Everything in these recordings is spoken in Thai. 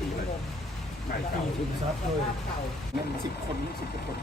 ชิงทรัพย์ด้วยนั่นสิบคนสิบกว่าคน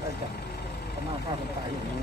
ได้จับพม่าฆ่าคนตายอย่างนี้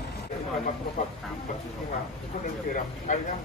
มาประกอบถามคนที่ว่าทุกคนคือแบบไปนั่ง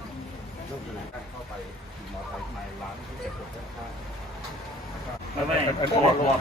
ลูกอยู่ไหนเข้าไปมอไซค์ในร้านที่เก็บรถข้างอันนี้อัน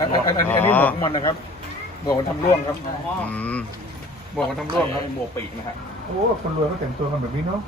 นี้อันนี้อันนี้หมวกมันนะครับหมวกมันทำร่วงครับอืมหมวกมันทำร่วงครับหมวกปีกนะฮะโอ้คนรวยเขาแต่งตัวกันแบบนี้เนาะ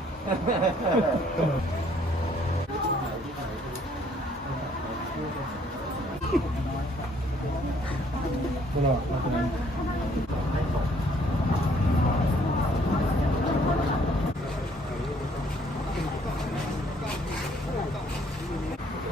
ตลอดมาตรงนี้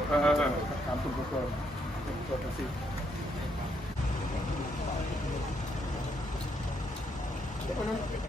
เออถามคุณผู้ชมตัวนสิ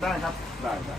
ได้ครับ ได้ได้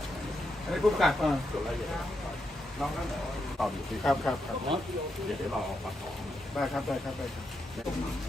อันนี้ผู้ประกาศอ่าตอบอยู่ที่ครับครับครับเดี๋ยวเดี๋ยวรอปัดของได้ครับได้ครับได้ครับ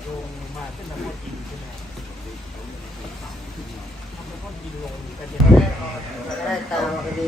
ลงมาเป็นหัวอินใช่ไหม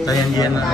จเย็นๆนะ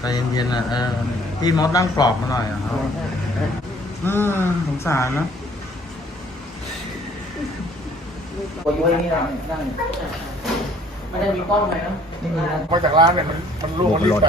ใจเย็นๆนะเออพี่มดนั่งปลอบมาหน่อยอะครับอืมสงสารนะไม่ได้มีกล้องไหมนะมาจากร้านเนี่ยมันมันร่วงมันรีบไป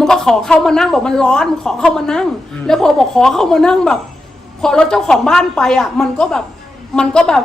มันก็ขอเข้ามานั่งบอกมันร้อนมันขอเข้ามานั่ง แล้วพอบอกขอเข้ามานั่งแบบ พอรถเจ้าของบ้านไปอะ มันก็แบบมันก็แบบ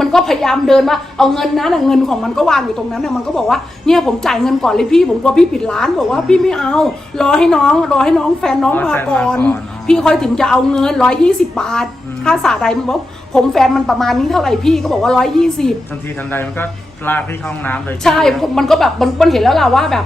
มันก็พยายามเดินมาเอาเงินนั้นน่ะเงินของมันก็วางอยู่ตรงนั้นน่ะมันก็บอกว่าเนี่ยผมจ่ายเงินก่อนเลยพี่ผมกลัวพี่ปิดร้านบอกว่าพี่ไม่เอา รอให้น้อง รอให้น้องแฟนน้องมาก่อน พี่ค่อยถึงจะเอาเงินร้อยยี่สิบบาทค่าสาใดมันบอกผมแฟนมันประมาณนี้เท่าไหร่พี่ก็บอกว่าร้อยยี่สิบทันทีทันใดมันก็ลากพี่เข้าห้องน้ำเลยใช่มันก็แบบมันมันเห็นแล้วล่ะว่าแบบ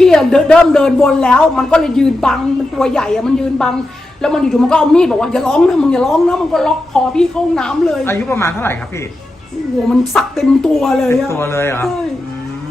พี่อะเดินเริ่มเดินวนแล้ว มันก็เลยยืนบังมันตัวใหญ่อะมันยืนบัง แล้วมันอยู่ๆมันก็เอามีดบอกว่าอย่าร้องนะมึงอย่าร้องนะมันก็ล็อกคอพี่เข้าห้องน้ำเลยอายุประมาณเท่าไหร่ครับพี่โอ้โหมันสักเต็มตัวเลยเป็นอะ ตัวเลยเหรอใช่ อืม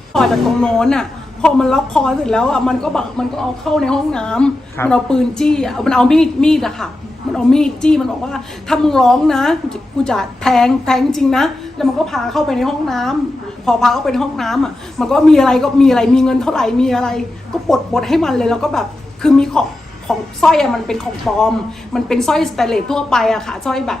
พอจากตรงโน้นอะ พอมันล็อกคอเสร็จแล้วอะมันก็บักมันก็เอาเข้าในห้องน้ำมันเอาปืนจี้อะมันเอามีดมีดอะค่ะ มันเอามีดจี้มันบอกว่าถ้ามึงร้องนะกูจะกูจะแทงแทงจริงนะแล้วมันก็พาเข้าไปในห้องน้ำพอพาเข้าไปในห้องน้ำอะ มันก็มีอะไรก็มีอะไรมีเงินเท่าไหร่มีอะไร ก็ปลดปลดให้มันเลยแล้วก็แบบคือมีของ ของสร้อยอะมันเป็นของปลอม มันเป็นสร้อยสเตนเลสทั่วไปอะค่ะสร้อยแบบ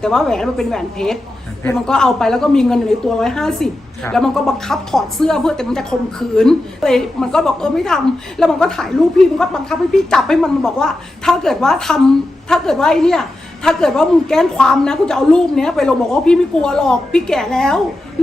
แต่ว่าแหวนมันเป็นแหวนเพชรแล้วมันก็เอาไปแล้วก็มีเงินอยู่ในตัวร้อยห้าสิบแล้วมันก็บังคับถอดเสื้อเพื่อแต่มันจะข่มขืนเลยมันก็บอกเออไม่ทำแล้วมันก็ถ่ายรูปพี่มันก็บังคับให้พี่จับให้มันมันบอกว่า ถ้าเกิดว่าทำถ้าเกิดว่าไอ้เนี่ย ถ้าเกิดว่ามึงแกล้งความนะกูจะเอารูปเนี้ยไปลงบอกว่าพี่ไม่กลัวหรอกพี่แก่แล้ว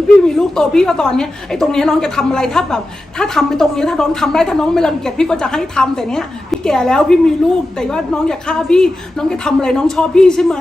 พี่มีลูกโตพี่ก็ตอนเนี้ยไอ้ตรงเนี้ยน้องจะทำอะไรถ้าแบบ ถ้าทำไปตรงเนี้ยถ้าน้องทำได้ถ้าน้องไม่รังเกียจพี่ก็จะให้ทำแต่เนี้ยพี่แก่แล้วพี่มีลูกแต่ว่าน้องอยากฆ่าพี่ น้องจะทำอะไรน้องชอบพี่ใช่ไหม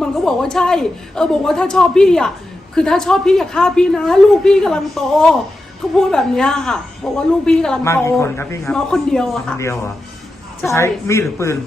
มันก็บอกว่าใช่ เออบอกว่าถ้าชอบพี่อะคือถ้าชอบพี่อย่าฆ่าพี่นะ ลูกพี่กำลังโตเขาพูดแบบเนี้ยค่ะ บอกว่าลูกพี่กำลังมาโตกี่คนครับพี่ครับน้องคนเดียวอะคค่ะนเดียวเหรอใช่ใช้มีดหรือปืน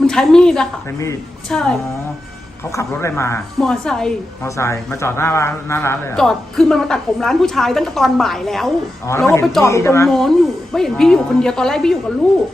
มันใช้มีดอะค่ะ ใช้มีดใช่ อ๋อเขาขับรถอะไรมา มอไซค์มอเตอร์ไซค์มาจอดหน้าร้านหน้าร้านเลยเหรอ จอดคือมันมาตัดผมร้านผู้ชายตั้งแต่ตอนบ่ายแล้วอ๋อแล้แล้ววไม่ก็ไปจอดอยู่เห็ตนรงพี่ใช่ไหมโน้นอยู่ไม่เห็นพี่อยู่คนเดียวตอนแรกพี่อยู่กับลูก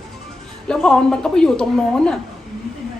แล้วพอมันก็ไปอยู่ตรงโน้นอะ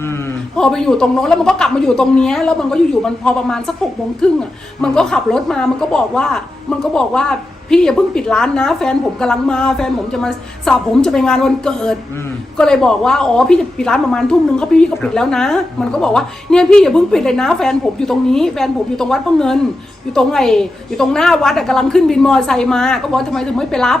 อืม พอไปอยู่ตรงโน้นแล้วมันก็กลับมาอยู่ตรงเนี้ยแล้วมันก็อยู่ๆมันพอประมาณสักหกโมงครึ่งอะมันก็ขับรถมามันก็บอกว่า มันก็บอกว่าพี่อย่าเพิ่งปิดร้านนะ แฟนผมกำลังมา แฟนผมจะมาสาผมจะไปงานวันเกิด อืม ก็เลยบอกว่าอ๋อพี่จะปิดร้านประมาณทุ่มหนึ่งเขาพี่ก็ปิดแล้วนะ มันก็บอกว่าเนี่ยพี่อย่าเพิ่งปิดเลยนะ แฟนผมอยู่ตรงนี้แฟนผมอยู่ตรงวัดพระเงิน อยู่ตรงไอ้อยู่ตรงหน้าวัดอะกำลังขึ้นบินมอเตอร์ไซค์มา ก็บอกว่าทำไมถึงไม่ไปรับ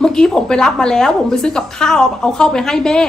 เมื่อกี้ผมไปรับมาแล้ว ผมไปซื้อกับข้าวเอาเอาเข้าไปให้แม่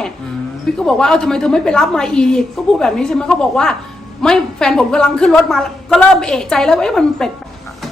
พี่ก็บอกว่าเอ้าทำไมเธอไม่ไปรับมาอีก ก็พูดแบบนี้ใช่ไหมเขาบอกว่า ไม่แฟนผมกำลังขึ้นรถมาก็เริ่มเอะใจแล้วว่าเอ๊ะมันเป็ด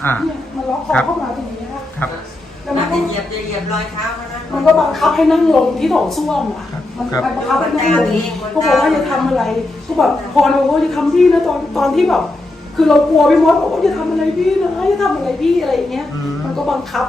อ่าเนี่ยมันล็อกคอครับเข้ามาตรงนี้นะ คะครับแล้วมันจะก็เหยียบจะเหยียบรอยเท้าเขานะมันก็บังคับให้นั่งลงที่โถส้วมอะมันครับ บังคับให้นั่งลงก็บอกว่าจะทำอะไรก็แบบพอเราบอกว่าจะทำพี่นะตอนตอนที่แบบคือเรากลัวพี่มดบอกว่าจะทำอะไรพี่นะจะทำอะไรพี่อะไรอย่างเงี้ยมันก็บังคับ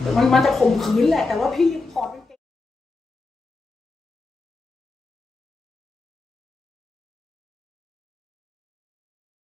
แต่มันมันจะข่มขืนแหละแต่ว่าพี่ถอดไป